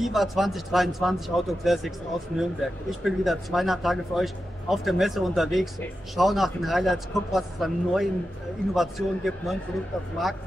IWA 2023 Auto Classics aus Nürnberg. Ich bin wieder zweieinhalb Tage für euch auf der Messe unterwegs, schau nach den Highlights, guck, was es an neuen äh, Innovationen gibt, neuen Produkten auf dem Markt.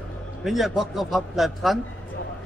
Wenn ihr Bock drauf habt, bleibt dran.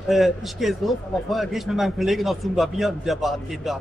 Äh, ich gehe jetzt los, aber vorher gehe ich mit meinem Kollegen noch zum Barbier und der Bart geht nicht.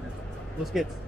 Los geht's.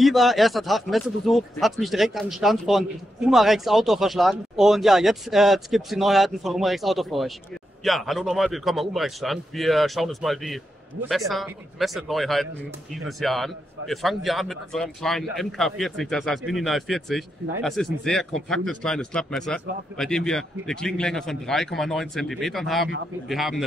IWA, erster Tag Messebesuch, hat mich direkt an den Stand von Umarex Auto verschlagen. Und ja, jetzt, äh, jetzt gibt es die Neuheiten von Umarex Auto für euch. Ja, hallo nochmal, willkommen am Umarex Stand. Wir schauen uns mal die Messer Messeneuheiten dieses Jahr an. Wir fangen hier an mit unserem kleinen MK40, das heißt Mininal 40. Das ist ein sehr kompaktes kleines Klappmesser, bei dem wir eine Klingenlänge von 3,9 Zentimetern haben. Wir haben eine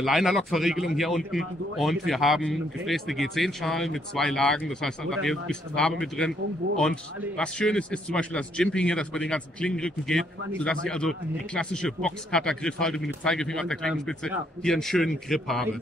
Linerlock-Verriegelung hier unten und wir haben gefräste G10-Schalen mit zwei Lagen. Das heißt, da ist ein bisschen Farbe mit drin. Und was schön ist, ist zum Beispiel das Jimping hier, das über den ganzen Klingenrücken geht, sodass ich also die klassische Boxcutter-Griffhaltung mit dem Zeigefinger auf der Klingenspitze hier einen schönen Grip habe.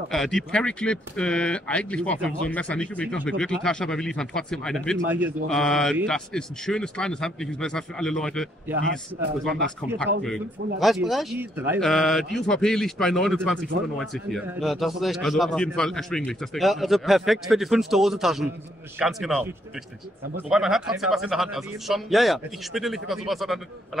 Äh, die Carry Clip, äh, eigentlich braucht man so ein Messer nicht unbedingt noch eine Gürteltasche, aber wir liefern trotzdem eine mit. Äh, das ist ein schönes, kleines, handliches Messer für alle Leute, die es besonders kompakt mögen. Preisbereich? Äh, die UVP liegt bei 29,95 hier. Ja, das ist echt Also auf jeden Fall erschwinglich. Das denke Ja, ich also ja. perfekt für die fünfte Hosentaschen. Ganz genau, richtig. Wobei man hat trotzdem was in der Hand. Also es ist schon Ja, ja. nicht spittelig oder sowas, sondern man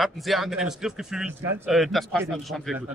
hat ein sehr angenehmes Griffgefühl. Äh, das passt also schon sehr gut.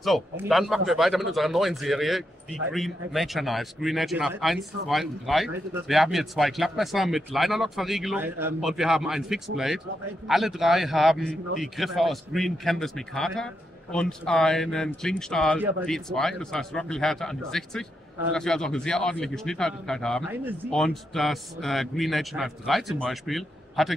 So, dann machen wir weiter mit unserer neuen Serie, die Green Nature Knives. Green Nature Knife 1, 2 und 3. Wir haben hier zwei Klappmesser mit Linerlock-Verriegelung und wir haben ein Fixed Blade. Alle drei haben die Griffe aus Green Canvas Mikata und einen Klingenstahl D2, das heißt Rockelhärte an die 60 sodass wir also auch eine sehr ordentliche Schnitthaltigkeit haben. Und das äh, Green Nature Knife 3 zum Beispiel hatte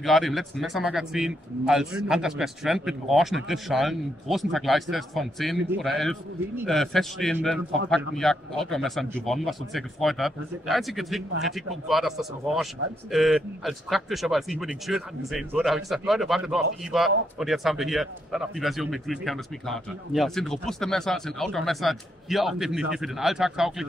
gerade im letzten Messermagazin als Hunters Best Friend mit orangenen Griffschalen einen großen Vergleichstest von 10 oder 11 äh, feststehenden, kompakten Jagd-Outdoor-Messern gewonnen, was uns sehr gefreut hat. Der einzige Kritik Kritikpunkt war, dass das Orange äh, als praktisch, aber als nicht unbedingt schön angesehen wurde. Da habe ich gesagt, Leute, wartet nur auf die IWA und jetzt haben wir hier dann auch die Version mit Green Canvas Mikate. Ja. Es sind robuste Messer, es sind Outdoor-Messer, hier auch definitiv für den Alltag tauglich,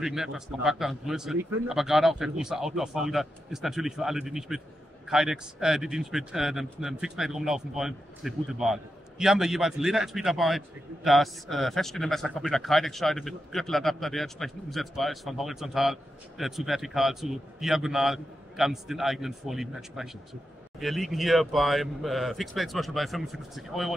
wegen der etwas kompakteren Größe. Aber gerade auch der große Outdoor-Folder ist natürlich für alle, die nicht mit Kydex, äh, die, die nicht mit äh, einem, einem Fixblade rumlaufen wollen, eine gute Wahl. Hier haben wir jeweils ein Leder-HP dabei. Das äh, feststehende Messer kommt mit einer Kydex-Scheide mit Gürteladapter, der entsprechend umsetzbar ist, von horizontal äh, zu vertikal zu diagonal, ganz den eigenen Vorlieben entsprechend. Wir liegen hier beim äh, Fixblade zum Beispiel bei 55 Euro,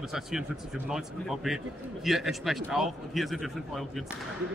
das heißt 44,95 UVP. Hier entsprechend auch und hier sind wir 5 Euro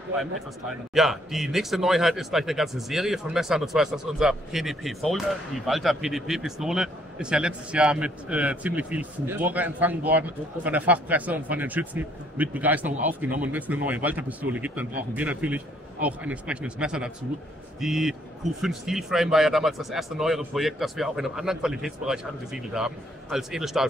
beim etwas kleineren. Ja, die nächste Neuheit ist gleich eine ganze Serie von Messern und zwar ist das unser PDP Folder. Die Walter PDP Pistole ist ja letztes Jahr mit äh, ziemlich viel Furore empfangen worden von der Fachpresse und von den Schützen mit Begeisterung aufgenommen. Und wenn es eine neue Walter Pistole gibt, dann brauchen wir natürlich auch ein entsprechendes Messer dazu. Die Q5 Steel Frame war ja damals das erste neuere Projekt, das wir auch in einem anderen Qualitätsbereich angesiedelt haben, als Edelstahl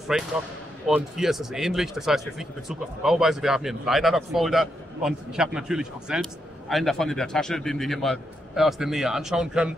Frame Lock. Und hier ist es ähnlich, das heißt jetzt nicht in Bezug auf die Bauweise, wir haben hier einen Linerlock Folder und ich habe natürlich auch selbst einen davon in der Tasche, den wir hier mal äh, aus der Nähe anschauen können.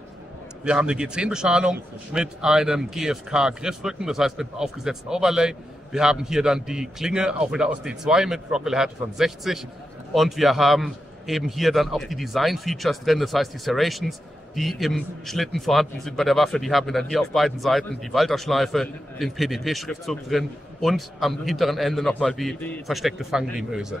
Wir haben eine G10-Beschalung mit einem GFK-Griffrücken, das heißt mit einem aufgesetzten Overlay. Wir haben hier dann die Klinge auch wieder aus D2 mit Rockwell-Härte von 60. Und wir haben eben hier dann auch die Design-Features drin, das heißt die Serrations, die im Schlitten vorhanden sind bei der Waffe. Die haben wir dann hier auf beiden Seiten die Walterschleife, den PDP-Schriftzug drin und am hinteren Ende nochmal die versteckte Fangriemenöse.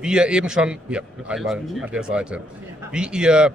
Wie ihr eben schon, hier einmal an der Seite, wie ihr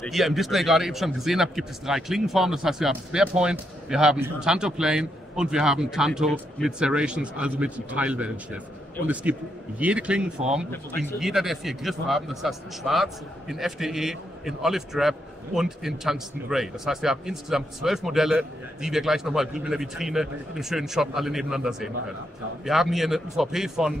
hier im Display gerade eben schon gesehen habt, gibt es drei Klingenformen. Das heißt, wir haben Sparepoint, wir haben Tanto Plane und wir haben Tanto mit Serrations, also mit Teilwellenschliff. Und es gibt jede Klingenform in jeder der vier Grifffarben. Das heißt in Schwarz, in FDE, in Olive Drab und in Tungsten Grey. Das heißt, wir haben insgesamt zwölf Modelle, die wir gleich nochmal drüben in der Vitrine in dem schönen Shop alle nebeneinander sehen können. Wir haben hier eine UVP von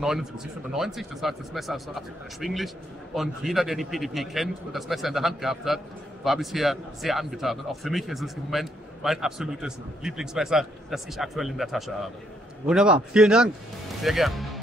79,95, das heißt, das Messer ist noch absolut erschwinglich und jeder, der die PDP kennt und das Messer in der Hand gehabt hat, war bisher sehr angetan. Und auch für mich ist es im Moment mein absolutes Lieblingsmesser, das ich aktuell in der Tasche habe. Wunderbar, vielen Dank. Sehr gern.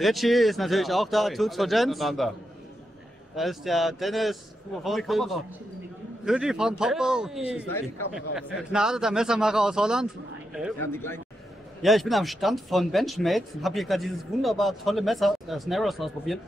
Richie ist natürlich auch da, Tools for Gents. Da ist der Dennis Rüdi von Poppo. Begnadeter Messermacher aus Holland. Ja, ich bin am Stand von Benchmade, habe hier gerade dieses wunderbar tolle Messer, das Narrows, ausprobiert.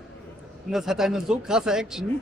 Und das hat eine so krasse Action.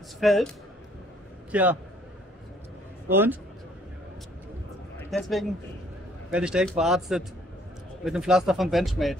Es fällt. Tja. Und deswegen werde ich direkt verarztet mit einem Pflaster von Benchmade.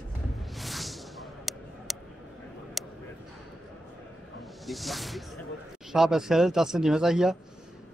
Schabers Hell, das sind die Messer hier.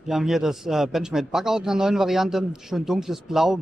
Wir haben hier das äh, Benchmade Bugout in der neuen Variante. Schön dunkles Blau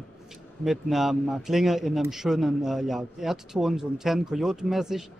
mit einer Klinge in einem schönen äh, ja, Erdton, so ein Ten Coyote-mäßig.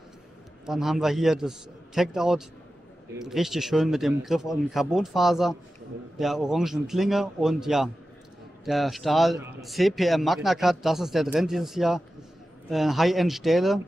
Dann haben wir hier das Tagged Out, richtig schön mit dem Griff und Carbonfaser, der orangen Klinge und ja, der Stahl CPM Magna Cut, das ist der Trend dieses Jahr. Äh, High-End Stähle,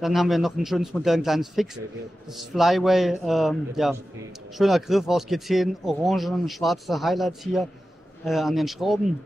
dann haben wir noch ein schönes Modell, ein kleines Fix. Das Flyway, ähm, ja, schöner Griff aus G10, orangen, schwarze Highlights hier äh, an den Schrauben.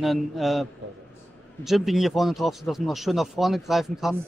Ein äh, Jimping hier vorne drauf, sodass man noch schön nach vorne greifen kann.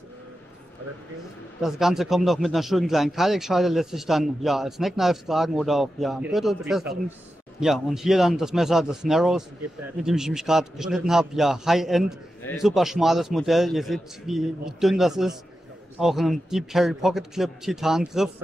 Das Ganze kommt noch mit einer schönen kleinen Kajak-Scheide, lässt sich dann ja als Neckknife tragen oder auch ja am Gürtel befestigen. Ja, und hier dann das Messer, das Narrows, mit dem ich mich gerade geschnitten habe. Ja, High-End, super schmales Modell. Ihr seht, wie, wie dünn das ist. Auch ein Deep Carry Pocket Clip, Titan Griff.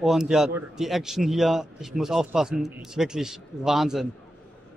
Und ja, die Action hier, ich muss aufpassen, ist wirklich Wahnsinn.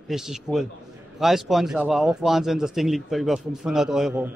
Richtig cool. Preispoint ist aber auch Wahnsinn. Das Ding liegt bei über 500 Euro.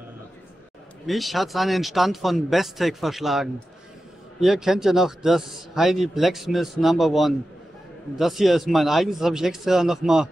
Mich hat's an den Stand von Bestech verschlagen. Ihr kennt ja noch das Heidi Blacksmith Number One. Das hier ist mein eigenes, das habe ich extra nochmal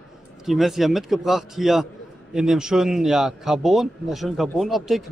die Messe hier mitgebracht. Hier in dem schönen ja, Carbon, in der schönen Carbon-Optik.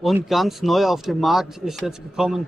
Und ganz neu auf dem Markt ist jetzt gekommen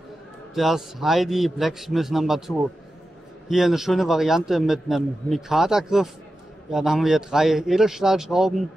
das Heidi Blacksmith Number 2. Hier eine schöne Variante mit einem Mikata-Griff. Ja, da haben wir hier drei Edelstahlschrauben.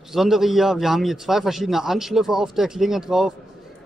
Das Besondere hier, wir haben hier zwei verschiedene Anschliffe auf der Klinge drauf.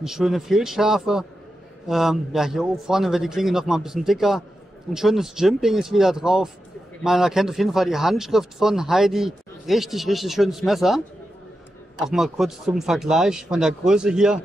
Eine schöne Fehlschärfe. Ähm, ja, hier oben vorne wird die Klinge noch mal ein bisschen dicker. Ein schönes Jimping ist wieder drauf. Man erkennt auf jeden Fall die Handschrift von Heidi. Richtig, richtig schönes Messer. Auch mal kurz zum Vergleich von der Größe hier.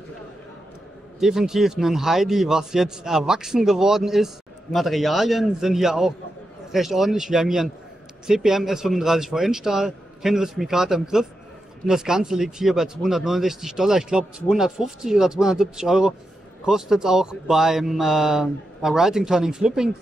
Definitiv ein Heidi, was jetzt erwachsen geworden ist. Materialien sind hier auch recht ordentlich. Wir haben hier ein CPM S35 VN Stahl, Canvas Mikata im Griff. Und das Ganze liegt hier bei 269 Dollar. Ich glaube 250 oder 270 Euro kostet es auch beim äh, bei Writing Turning Flipping.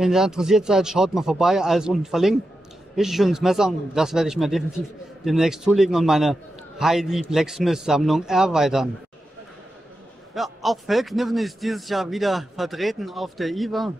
Wenn ihr interessiert seid, schaut mal vorbei, alles unten verlinkt. Richtig schönes Messer das werde ich mir definitiv demnächst zulegen und meine Heidi Blacksmith Sammlung erweitern. Ja, auch Feldkniffen ist dieses Jahr wieder vertreten auf der IWA.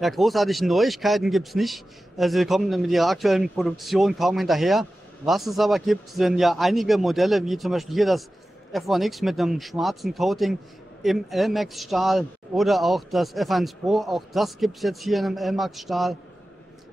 Ja, großartige Neuigkeiten gibt's nicht. Also sie kommen mit ihrer aktuellen Produktion kaum hinterher. Was es aber gibt, sind ja einige Modelle, wie zum Beispiel hier das F1X mit einem schwarzen Coating im Elmax Stahl oder auch das F1 Pro. Auch das gibt es jetzt hier in einem Elmax Stahl.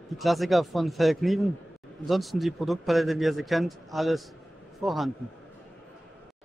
Die Klassiker von Felkniven. Ansonsten die Produktpalette, wie ihr sie kennt, alles vorhanden.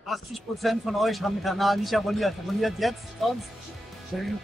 80% von euch haben den Kanal nicht abonniert. Abonniert jetzt, sonst. Schön.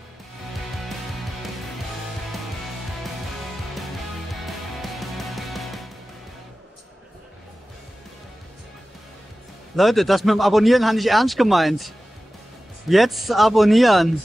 Leute, das mit dem Abonnieren habe ich ernst gemeint. Jetzt abonnieren.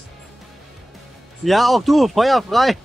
Ja, auch du, Feuer frei.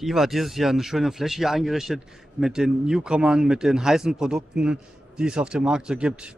Die IWA hat dieses Jahr eine schöne Fläche hier eingerichtet mit den Newcomern, mit den heißen Produkten, die es auf dem Markt so gibt.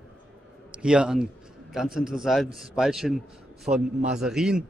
Hier ein ganz interessantes Ballchen von Mazarin.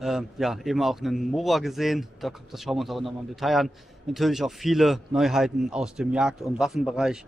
Äh, ja, eben auch einen Mora gesehen. Da, das schauen wir uns aber nochmal im Detail an. Natürlich auch viele Neuheiten aus dem Jagd- und Waffenbereich.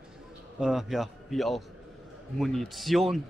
Äh, ja, wie auch Munition.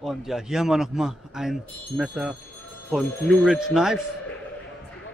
Und ja, hier haben wir nochmal ein Messer von Blue Ridge Knives.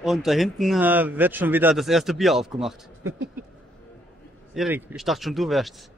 Und da hinten äh, wird schon wieder das erste Bier aufgemacht. Erik, ich dachte schon, du wärst.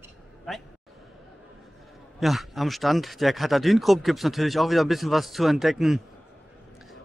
Nein. Ja, am Stand der Katadyn Group gibt es natürlich auch wieder ein bisschen was zu entdecken.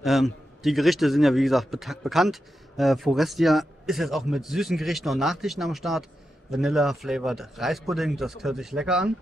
Ähm, die Gerichte sind ja wie gesagt bekannt. Äh, Forestia ist jetzt auch mit süßen Gerichten und Nachtichten am Start. Vanilla Flavored Reispudding, das hört sich lecker an.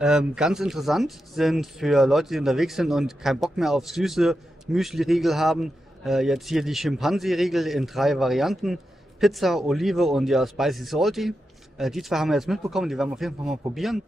Ähm, ganz interessant sind für Leute, die unterwegs sind und keinen Bock mehr auf süße Müsli-Riegel haben, äh, jetzt hier die Chimpansi-Riegel in drei Varianten. Pizza, Olive und ja Spicy Salty. Äh, die zwei haben wir jetzt mitbekommen, die werden wir auf jeden Fall mal probieren.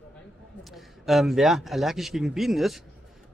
Ähm, wer allergisch gegen Bienen ist,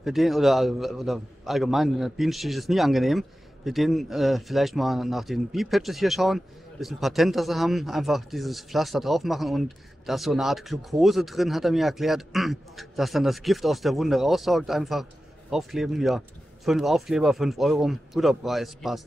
für den oder, oder allgemein, Bienenstich ist nie angenehm, für den äh, vielleicht mal nach den Bee-Patches hier schauen. Ist ein Patent, das sie haben. Einfach dieses Pflaster drauf machen und da ist so eine Art Glucose drin, hat er mir erklärt, dass dann das Gift aus der Wunde raussaugt. Einfach draufkleben, ja, Fünf Aufkleber, 5 Euro. Guter Preis, passt.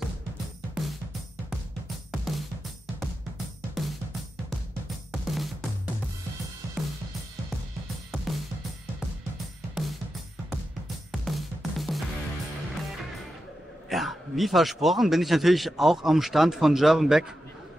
Ja, wie versprochen bin ich natürlich auch am Stand von Gervanbeck.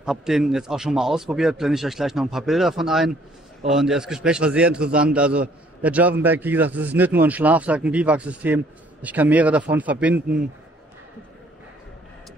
Hab den jetzt auch schon mal ausprobiert, blende ich euch gleich noch ein paar Bilder von ein. Und das Gespräch war sehr interessant. Also der Gervanbeck, wie gesagt, das ist nicht nur ein Schlafsack, ein Biwak-System, ich kann mehrere davon verbinden,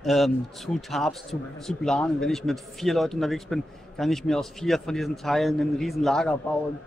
ähm, zu Tabs zu, zu planen. Wenn ich mit vier Leuten unterwegs bin, kann ich mir aus vier von diesen Teilen ein riesen Lager bauen.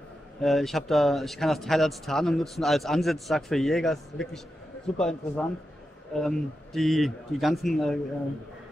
Äh, ich, da, ich kann das Teil als Tarnung nutzen, als Ansitzsack für Jäger. Das ist wirklich super interessant. Ähm, die, die ganzen äh, äh,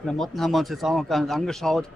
Klamotten haben wir uns jetzt auch noch gar nicht angeschaut.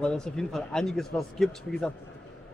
Aber das ist auf jeden Fall einiges, was es gibt. Wie gesagt,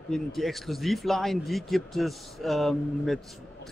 die, die Exklusivline, die gibt es ähm, mit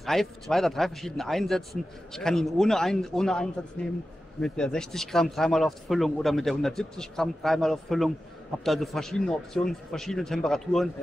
drei, zwei oder drei verschiedenen Einsätzen. Ich kann ihn ohne, ein, ohne Einsatz nehmen, mit der 60 Gramm Dreimal-Luftfüllung oder mit der 170 Gramm Dreimal-Luftfüllung. Habt also verschiedene Optionen für verschiedene Temperaturen.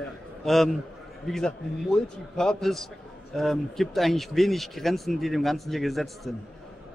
Ja. Ähm, wie gesagt, Multipurpose ähm, gibt eigentlich wenig Grenzen, die dem Ganzen hier gesetzt sind.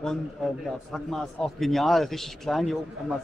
Und ähm, ja, Fragma ist auch genial, richtig klein. Hier oben kann man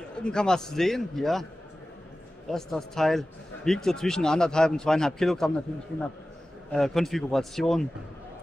hier oben kann man es sehen. Ja, das das Teil. Wiegt so zwischen anderthalb und zweieinhalb Kilogramm natürlich je nach äh, Konfiguration.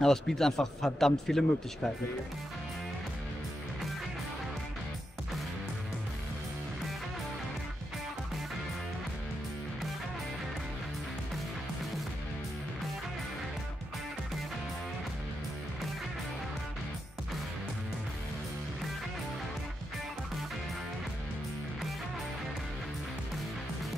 Aber es bietet einfach verdammt viele Möglichkeiten.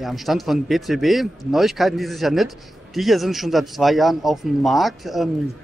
Ja, am Stand von BCB. Neuigkeiten dieses Jahr nicht. Die hier sind schon seit zwei Jahren auf dem Markt. Ähm,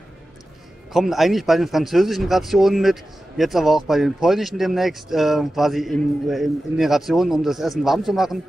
kommen eigentlich bei den französischen Rationen mit, jetzt aber auch bei den polnischen demnächst, äh, quasi in, in, in, den Rationen, um das Essen warm zu machen.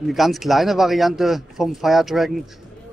Eine ganz kleine Variante vom Fire Dragon.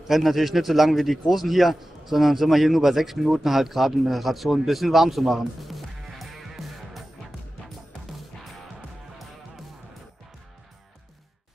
Rennt natürlich nicht so lang wie die großen hier, sondern sind wir hier nur bei sechs Minuten halt gerade um eine Ration ein bisschen warm zu machen.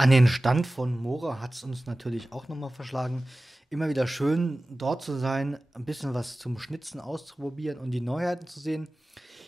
An den Stand von Mora hat es uns natürlich auch nochmal verschlagen. immer wieder schön, dort zu sein, ein bisschen was zum Schnitzen auszuprobieren und die Neuheiten zu sehen.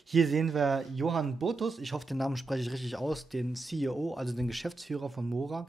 Hier sehen wir Johann Botus, ich hoffe, den Namen spreche ich richtig aus, den CEO, also den Geschäftsführer von Mora,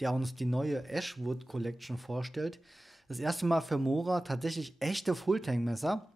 der uns die neue Ashwood Collection vorstellt. Das erste Mal für Mora tatsächlich echte Fulltank-Messer.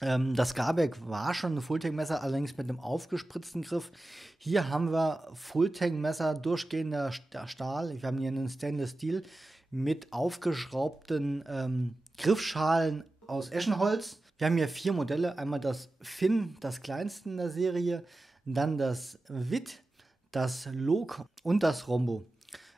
Ähm, das Garbeck war schon ein Fulltank-Messer, allerdings mit einem aufgespritzten Griff. Hier haben wir Fulltank-Messer, durchgehender Stahl. Wir haben hier einen Stainless Steel mit aufgeschraubten ähm, Griffschalen aus Eschenholz. Wir haben hier vier Modelle. Einmal das Finn, das kleinste in der Serie, dann das Witt, das Log und das Rombo.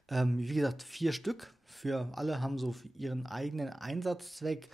Ähm, wie gesagt, vier Stück. Für alle haben so ihren eigenen Einsatzzweck.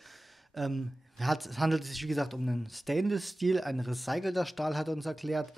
Ähm, es handelt sich, wie gesagt, um einen Stainless-Steel, ein recycelter Stahl, hat er uns erklärt.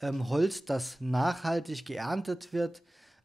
Ähm, Holz, das nachhaltig geerntet wird.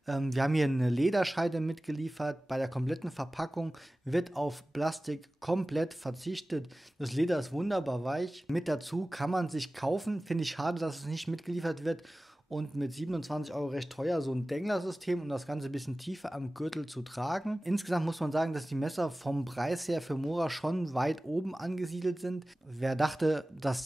Ähm, wir haben hier eine Lederscheide mitgeliefert. Bei der kompletten Verpackung wird auf Plastik komplett verzichtet. Das Leder ist wunderbar weich. Mit dazu kann man sich kaufen. Finde ich schade, dass es nicht mitgeliefert wird und mit 27 Euro recht teuer so ein Dengler-System, um das Ganze ein bisschen tiefer am Gürtel zu tragen. Insgesamt muss man sagen, dass die Messer vom Preis her für Mora schon weit oben angesiedelt sind. Wer dachte, dass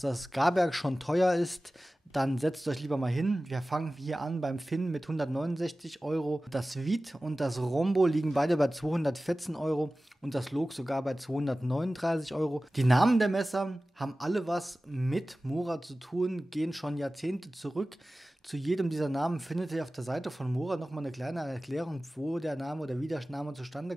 das Garberg schon teuer ist, dann setzt euch lieber mal hin. Wir fangen hier an beim Finn mit 169 Euro. Das Vit und das Rombo liegen beide bei 214 Euro und das Log sogar bei 239 Euro. Die Namen der Messer haben alle was mit Mora zu tun, gehen schon Jahrzehnte zurück. Zu jedem dieser Namen findet ihr auf der Seite von Mora nochmal eine kleine Erklärung, wo der Name oder wie der Name zustande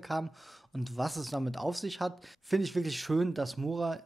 kam und was es damit auf sich hat. Finde ich wirklich schön, dass Mora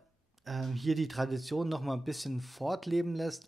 äh, hier die Tradition nochmal ein bisschen fortleben lässt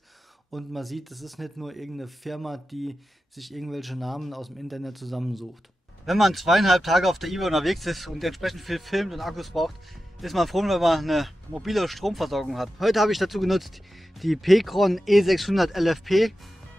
und man sieht, es ist nicht nur irgendeine Firma, die sich irgendwelche Namen aus dem Internet zusammensucht. Wenn man zweieinhalb Tage auf der IWA unterwegs ist und entsprechend viel filmt und Akkus braucht, ist man froh, wenn man eine mobile Stromversorgung hat. Heute habe ich dazu genutzt die Pecron E600 LFP.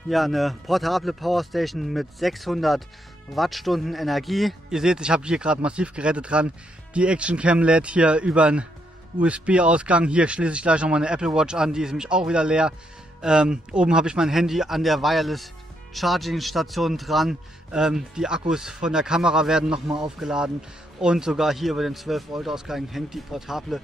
Ja, eine portable Powerstation mit 600 Wattstunden Energie. Ihr seht, ich habe hier gerade Massivgeräte dran. Die Action Cam lädt hier über einen USB-Ausgang. Hier schließe ich gleich noch mal eine Apple Watch an, die ist nämlich auch wieder leer. Ähm, oben habe ich mein Handy an der Wireless Charging Station dran. Ähm, die Akkus von der Kamera werden nochmal aufgeladen und sogar hier über den 12 Volt Ausgang hängt die portable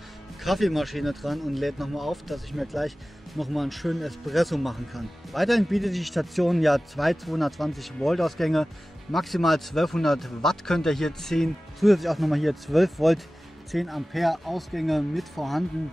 Kaffeemaschine dran und lädt nochmal auf, dass ich mir gleich nochmal einen schönen Espresso machen kann. Weiterhin bietet die Station ja zwei 220 Volt Ausgänge, maximal 1200 Watt könnt ihr hier ziehen. Zusätzlich auch nochmal hier 12 Volt 10 Ampere Ausgänge mit vorhanden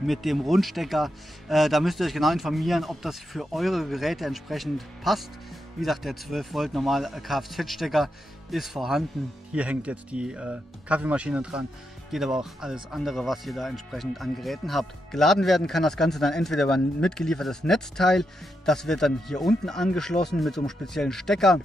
mit dem Rundstecker. Äh, da müsst ihr euch genau informieren, ob das für eure Geräte entsprechend passt. Wie gesagt, der 12 Volt normale Kfz-Stecker ist vorhanden. Hier hängt jetzt die äh, Kaffeemaschine dran. Geht aber auch alles andere, was ihr da entsprechend an Geräten habt. Geladen werden kann das Ganze dann entweder über ein mitgeliefertes Netzteil. Das wird dann hier unten angeschlossen mit so einem speziellen Stecker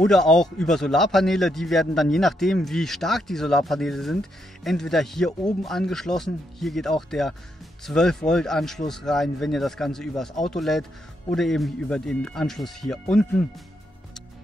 oder auch über Solarpaneele. Die werden dann je nachdem, wie stark die Solarpaneele sind, entweder hier oben angeschlossen. Hier geht auch der 12 Volt Anschluss rein, wenn ihr das Ganze übers Auto lädt oder eben über den Anschluss hier unten.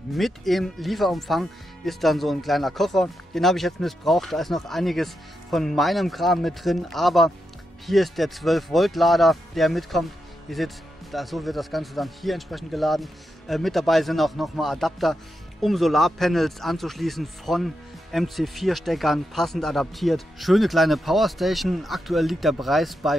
Mit im Lieferumfang ist dann so ein kleiner Koffer. Den habe ich jetzt missbraucht. Da ist noch einiges von meinem Kram mit drin, aber hier ist der 12 Volt Lader, der mitkommt. Ihr seht, da, so wird das Ganze dann hier entsprechend geladen. Äh, mit dabei sind auch nochmal Adapter, um Solarpanels anzuschließen von MC4-Steckern passend adaptiert. Schöne kleine Powerstation. Aktuell liegt der Preis bei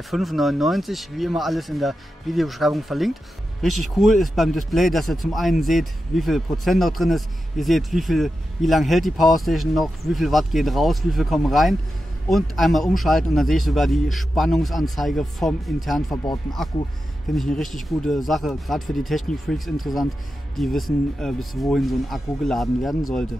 5,99. Wie immer alles in der Videobeschreibung verlinkt. Richtig cool ist beim Display, dass ihr zum einen seht, wie viel Prozent noch drin ist. Ihr seht, wie viel, wie lange hält die Powerstation noch, wie viel Watt geht raus, wie viel kommen rein. Und einmal umschalten und dann sehe ich sogar die Spannungsanzeige vom intern verbauten Akku. Finde ich eine richtig gute Sache, gerade für die Technik-Freaks interessant, die wissen, äh, bis wohin so ein Akku geladen werden sollte.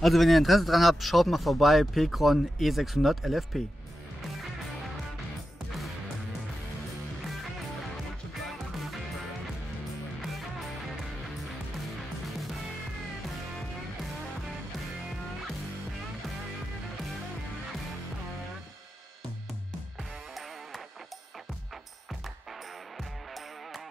Also wenn ihr Interesse daran habt, schaut mal vorbei, Pcron E600 LFP.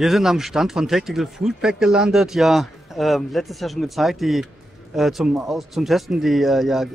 Wir sind am Stand von Tactical Food Pack gelandet. Ja, äh, letztes Jahr schon gezeigt, die äh, zum, aus, zum Testen die äh, ja,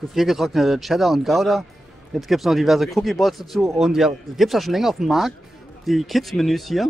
gefriergetrocknete Cheddar und Gouda. Jetzt gibt es noch diverse Cookie Balls dazu und ja, gibt es ja schon länger auf dem Markt. die Kids-Menüs hier.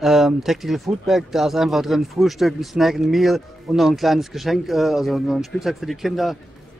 Ähm, Tactical Foodbag, da ist einfach drin Frühstück, ein Snack, ein Meal und noch ein kleines Geschenk, äh, also ein Spielzeug für die Kinder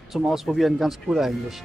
zum Ausprobieren. Ganz cool eigentlich.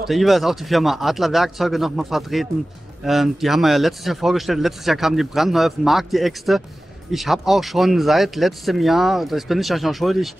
Auf der IWA ist auch die Firma Adler Werkzeuge nochmal vertreten. Ähm, die haben wir ja letztes Jahr vorgestellt. Letztes Jahr kamen die brandneu auf den Markt, die Äxte. Ich habe auch schon seit letztem Jahr, das bin ich euch noch schuldig,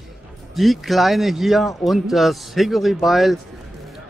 die kleine hier und das Hickory Beil,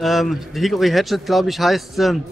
ähm, die Hickory Hatchet, glaube ich, heißt sie,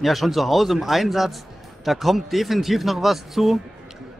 ja schon zu Hause im Einsatz. Da kommt definitiv noch was zu.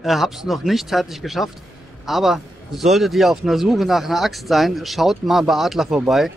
Äh, hab's noch nicht zeitlich geschafft, aber solltet ihr auf einer Suche nach einer Axt sein, schaut mal bei Adler vorbei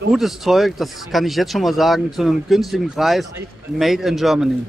gutes Zeug, das kann ich jetzt schon mal sagen, zu einem günstigen Preis, made in Germany.